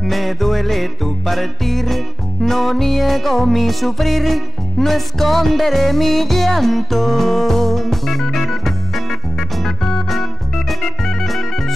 Me duele tu partir, no niego mi sufrir, no esconderé mi llanto.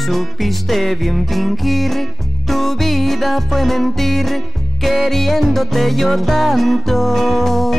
Supiste bien fingir, tu vida fue mentir, queriéndote yo tanto.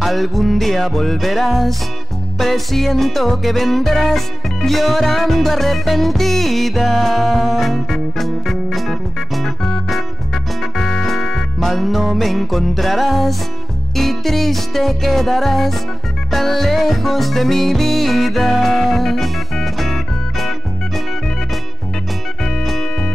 Algún día volverás presiento que vendrás llorando arrepentida. Mal no me encontrarás y triste quedarás tan lejos de mi vida.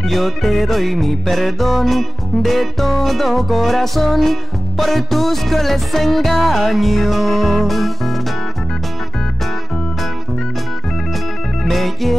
Yo te doy mi perdón de todo corazón por tus crueles engaños.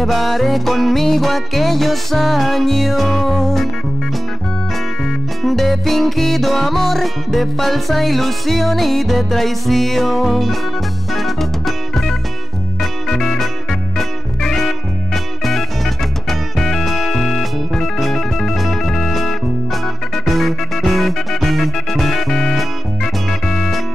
Llevaré conmigo aquellos años de fingido amor, de falsa ilusión y de traición.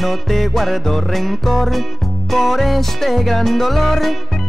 No te guardo rencor por este gran dolor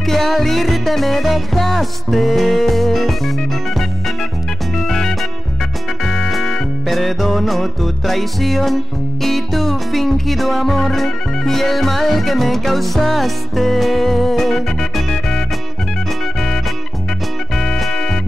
que al irte me dejaste. Perdono tu traición y tu fingido amor y el mal que me causaste.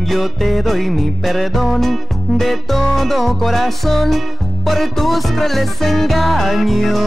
Yo te doy mi perdón de todo corazón por tus crueles engaños.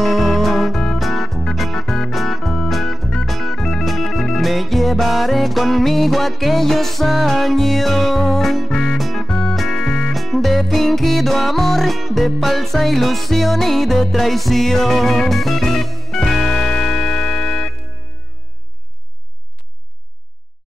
Me llevaré conmigo aquellos años de fingido amor, de falsa ilusión y de traición.